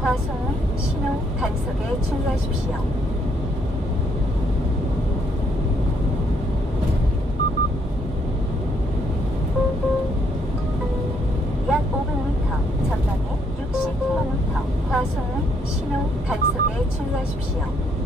과속은 신호 단속에 주의하십시오. 약 500m 전방에 60km 과속 및 신호 단속에 주의하십시오.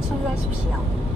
후 과속 단